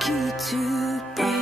to be,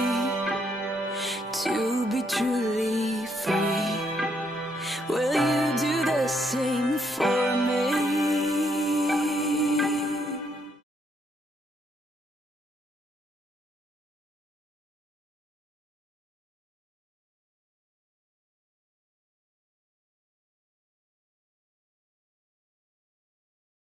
to be truly free. Will you do the same?